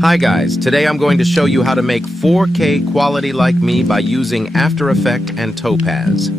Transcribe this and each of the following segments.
Hi guys, today I'm going to show you how to make 4K quality like me by using After Effects and Topaz.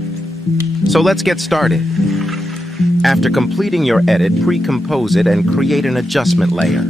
So let's get started. After completing your edit, pre-compose it and create an adjustment layer.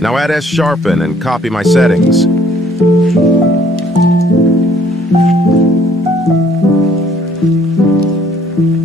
Now add S-Sharpen and copy my settings.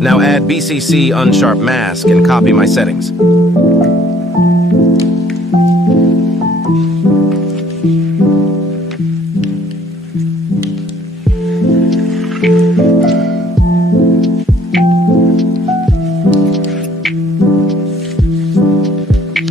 Now add BCC Unsharp Mask and copy my settings.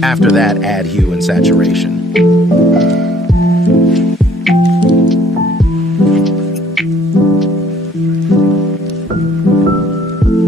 After that, add hue and saturation.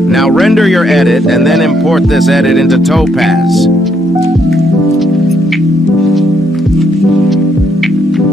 Now render your edit and then import this edit into Topaz.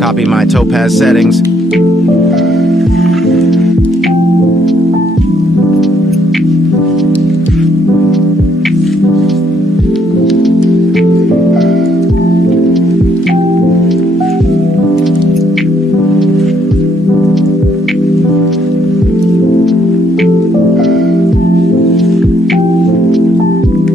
Copy my Topaz settings.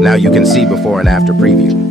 Now you can see before and after preview.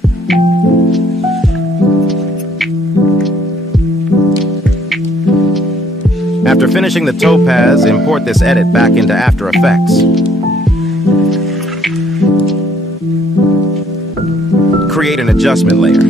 After finishing the topaz, import this edit back into After Effects. Create an adjustment layer.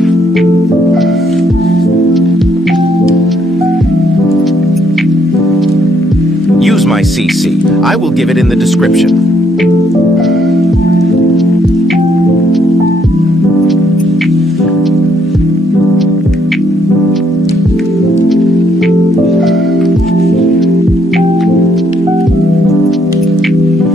Use my CC. I will give it in the description.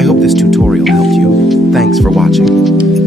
I hope this tutorial helped you. Thanks for watching.